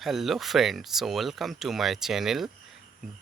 Hello friends welcome to my channel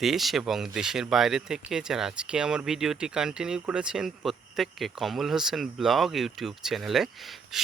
দেশ এবং দেশের বাইরে থেকে যারা আজকে আমার ভিডিওটি কন্টিনিউ করেছেন, প্রত্যেককে কমল হোসেন ব্লগ ইউটিউব চ্যানেলে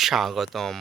স্বাগতম।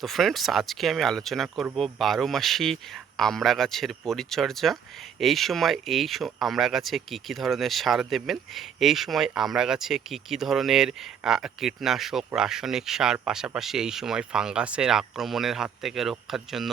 তো ফ্রেন্ডস আজকে আমি আলোচনা করব বারো মাসি আমড়া গাছের পরিচর্যা। এই সময় এই আমড়া গাছে কী কী ধরনের সার দেবেন? এই সময় আমড়া গাছে কী কী ধরনের কীটনাশক, রাসায়নিক সার, পাশাপাশি এই সময় ফাঙ্গাসের আক্রমণের হাত থেকে রক্ষার জন্য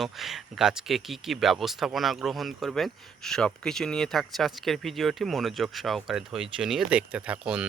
গাছকে কি কি ব্যবস্থাপনা গ্রহণ করবেন সব কিছু নিয়ে থাকছে আজকের ভিডিওটি। মনোযোগ সহকারে ধৈর্য নিয়ে দেখতে থাকুন।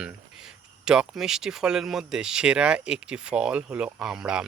টক মিষ্টি ফলের মধ্যে সেরা একটি ফল হলো আমড়া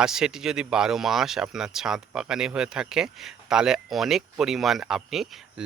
আর সেটি যদি বারো মাস আপনার ছাদ বাগানে হয়ে থাকে, তাহলে অনেক পরিমাণ আপনি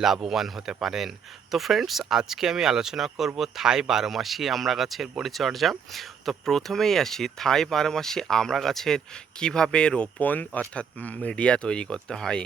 লাভবান হতে পারেন। তো ফ্রেন্ডস আজকে আমি আলোচনা করব থাই বারো মাসি আমড়া গাছের পরিচর্যা। তো প্রথমেই আসি, থাই বারো মাসি আমড়া গাছের কীভাবে রোপণ অর্থাৎ মিডিয়া তৈরি করতে হয়।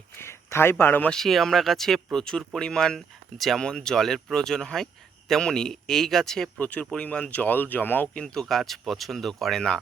থাই বারো মাসি আমড়া গাছে প্রচুর পরিমাণ যেমন জলের প্রয়োজন হয়, তেমনি এই গাছে প্রচুর পরিমাণ জল জমাও কিন্তু গাছ পছন্দ করে না।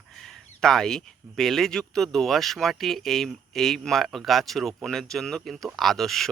তাই বেলেযুক্ত দোআঁশ মাটি এই এই গাছ রোপণের জন্য কিন্তু আদর্শ।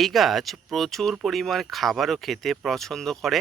এই গাছ প্রচুর পরিমাণ খাবারও খেতে পছন্দ করে,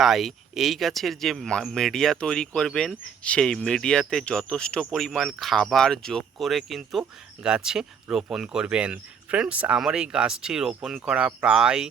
তাই এই গাছের যে মিডিয়া তৈরি করবেন, সেই মিডিয়াতে যথেষ্ট পরিমাণ খাবার যোগ করে কিন্তু গাছে রোপণ করবেন। ফ্রেন্ডস আমার এই গাছটি রোপণ করা প্রায়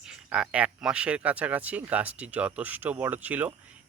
এক মাসের কাছাকাছি। গাছটি যথেষ্ট বড় ছিল।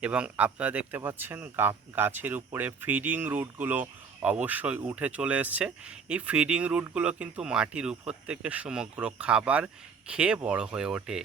এবং আপনারা দেখতে পাচ্ছেন গাছের উপরে ফিডিং রুটগুলো অবশ্যই উঠে চলে এসছে। এই ফিডিং রুটগুলো কিন্তু মাটির উপর থেকে সমগ্র খাবার খেয়ে বড় হয়ে ওঠে।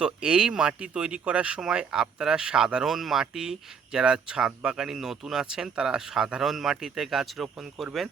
তো এই মাটি তৈরি করার সময় আপনারা সাধারণ মাটি, যারা ছাদ বাগানি নতুন আছেন, তারা সাধারণ মাটিতে গাছ রোপণ করবেন।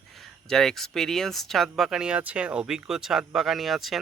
যারা এক্সপেরিয়েন্স ছাদ বাগানি আছেন, অভিজ্ঞ ছাদ বাগানি আছেন,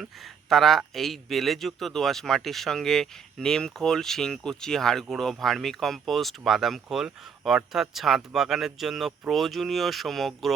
তারা এই বেলেযুক্ত দোআঁশ মাটির সঙ্গে নিমখোল শিংকুচি হাড়গুঁড়ো ভার্মি কম্পোস্ট, বাদাম খোল, অর্থাৎ ছাদ বাগানের জন্য প্রয়োজনীয় সমগ্র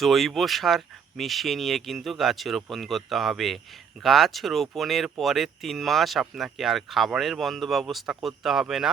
জৈব সার মিশিয়ে নিয়ে কিন্তু গাছ রোপণ করতে হবে। গাছ রোপণের পরে তিন মাস আপনাকে আর খাবারের বন্ধ ব্যবস্থা করতে হবে না।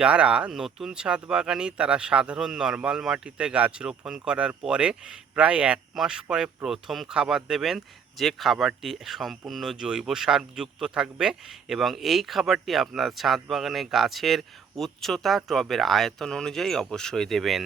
যারা নতুন ছাদ বাগানি তারা সাধারণ নর্মাল মাটিতে গাছ রোপণ করার পরে প্রায় এক মাস পরে প্রথম খাবার দেবেন। যে খাবারটি সম্পূর্ণ জৈব সারযুক্ত থাকবে এবং এই খাবারটি আপনার ছাদ বাগানে গাছের উচ্চতা, টবের আয়তন অনুযায়ী অবশ্যই দেবেন।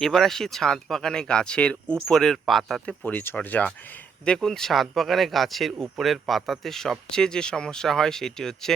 এবার আসি ছাদ বাগানে গাছের উপরের পাতাতে পরিচর্যা। দেখুন ছাদ বাগানে গাছের উপরের পাতাতে সবচেয়ে যে সমস্যা হয় সেটি হচ্ছে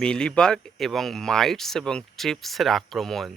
মিলিবাগ এবং মাইটস এবং ট্রিপসের আক্রমণ।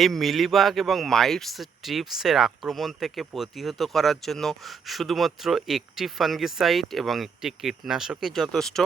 এই মিলিবাগ এবং মাইটস ট্রিপসের আক্রমণ থেকে প্রতিহত করার জন্য শুধুমাত্র একটি ফাঙ্গিসাইড এবং একটি কীটনাশকই যথেষ্ট।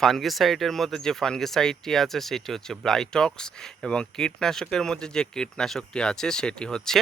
ফাঙ্গিসাইডের মধ্যে যে ফাঙ্গিসাইডটি আছে সেটি হচ্ছে ব্লাইটক্স এবং কীটনাশকের মধ্যে যে কীটনাশকটি আছে সেটি হচ্ছে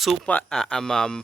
সুপার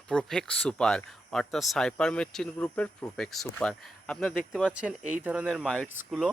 প্রোফেক্স সুপার। অর্থাৎ সাইপারমেট্রিন গ্রুপের প্রোফেক্স সুপার। আপনারা দেখতে পাচ্ছেন এই ধরনের মাইটসগুলো,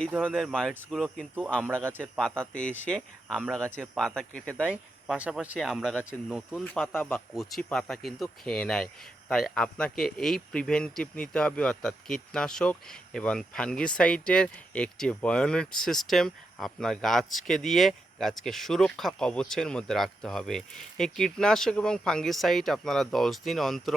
এই ধরনের মাইটসগুলো কিন্তু আমরা গাছের পাতাতে এসে আমরা গাছের পাতা কেটে দেয়, পাশাপাশি আমরা গাছের নতুন পাতা বা কচি পাতা কিন্তু খেয়ে নেয়। তাই আপনাকে এই প্রিভেন্টিভ নিতে হবে অর্থাৎ কীটনাশক এবং ফাঙ্গিসাইডের একটি বয়োনেট সিস্টেম আপনার গাছকে দিয়ে গাছকে সুরক্ষা কবচের মধ্যে রাখতে হবে। এই কীটনাশক এবং ফাঙ্গিসাইড আপনারা দশ দিন অন্তর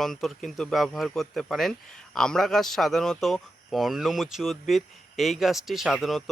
অন্তর কিন্তু ব্যবহার করতে পারেন। আমরা গাছ সাধারণত পর্ণমুচি উদ্ভিদ, এই গাছটি সাধারণত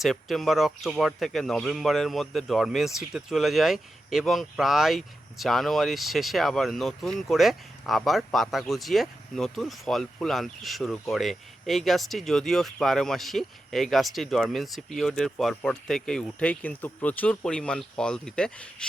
সেপ্টেম্বর, অক্টোবর থেকে নভেম্বরের মধ্যে ডরমেন্সিতে চলে যায়। এবং প্রায় জানুয়ারির শেষে আবার নতুন করে আবার পাতা গজিয়ে নতুন ফল ফুল আনতে শুরু করে। এই গাছটি যদিও বারো মাসি, এই গাছটি ডরমেন্সি পিরিয়ডের পরপর থেকেই উঠেই কিন্তু প্রচুর পরিমাণ ফল দিতে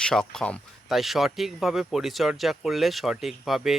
সক্ষম। তাই সঠিকভাবে পরিচর্যা করলে, সঠিকভাবে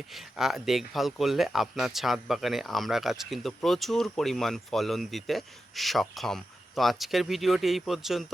দেখভাল করলে আপনার ছাদ বাগানে আমরা গাছ কিন্তু প্রচুর পরিমাণ ফলন দিতে সক্ষম। তো আজকের ভিডিওটি এই পর্যন্ত।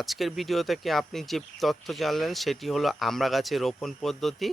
আজকের ভিডিও থেকে আপনি যে তথ্য জানলেন, সেটি হলো আমরা গাছের রোপণ পদ্ধতি,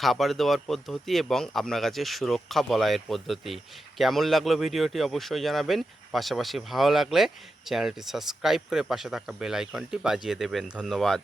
খাবার দেওয়ার পদ্ধতি এবং আপনার গাছের সুরক্ষা বলায়ের পদ্ধতি। কেমন লাগল ভিডিওটি অবশ্যই জানাবেন। পাশাপাশি ভালো লাগলে চ্যানেলটি সাবস্ক্রাইব করে পাশে থাকা বেল আইকনটি বাজিয়ে দেবেন। ধন্যবাদ।